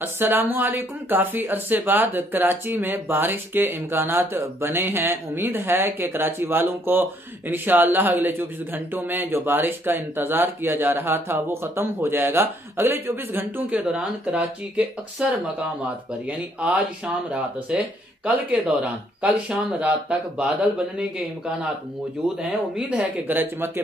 असलकुम काफ़ी अरसे बाद कराची में बारिश के इम्कान बने हैं। उम्मीद है कि कराची वालों को इनशाला अगले 24 घंटों में जो बारिश का इंतज़ार किया जा रहा था, वो खत्म हो जाएगा। अगले 24 घंटों के दौरान कराची के अक्सर मकाम पर, यानी आज शाम रात से कल के दौरान, कल शाम रात तक बादल बनने के इम्कान मौजूद हैं। उम्मीद है कि गरज चमक के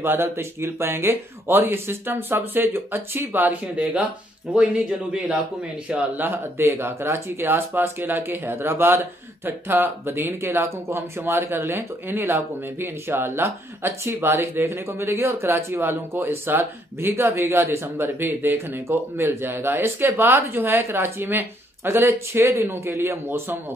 बादल तश्कील पाएँगे और ये सिस्टम सबसे जो अच्छी बारिशें देगा वो इन्हीं जनूबी इलाकों में इनशाला देगा कराची के आसपास के इलाके हैदराबाद, ठट्ठा, बदीन के इलाकों को हम शुमार कर लें तो इन इलाकों में भी इनशाला अच्छी बारिश देखने को मिलेगी और कराची वालों को इस साल भीगा भीगा दिसंबर भी देखने को मिल जाएगा। इसके बाद जो है कराची में अगले छह दिनों के लिए मौसम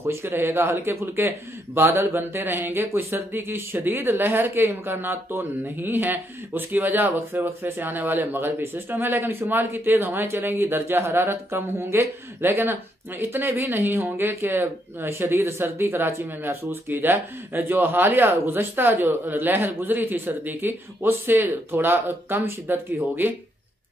खुश्क रहेगा हल्के फुल्के बादल बनते रहेंगे। कोई सर्दी की शदीद लहर के इम्कान तो नहीं है। उसकी वजह वक्फे वक्फे से आने वाले मगरबी सिस्टम है, लेकिन शुमाल की तेज हवाएँ चलेंगी, दर्जा हरारत कम होंगे, लेकिन इतने भी नहीं होंगे कि शदीद सर्दी कराची में महसूस की जाए। जो हालिया गुजश्ता, जो लहर गुजरी थी सर्दी की, उससे थोड़ा कम शिद्दत की होगी।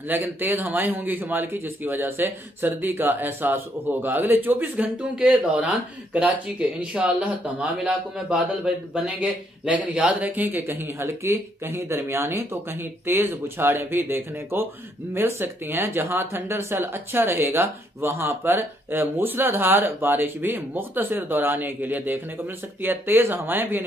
लेकिन तेज हवाएँ होंगी शुमाल की, जिसकी वजह से सर्दी का एहसास होगा। अगले 24 घंटों के दौरान कराची के इनशाला तमाम इलाकों में बादल बनेंगे। लेकिन याद रखें कि कहीं हल्की, कहीं दरमियानी तो कहीं तेज बुछाड़ें भी देखने को मिल सकती हैं। जहाँ थंडर सेल अच्छा रहेगा, वहाँ पर मूसलाधार बारिश भी मुख्तसर दौराने के लिए देखने को मिल सकती है। तेज हवाएँ भी इन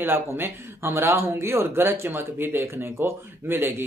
इलाकों में हमरा होंगी और गरज चमक भी देखने को मिलेगी।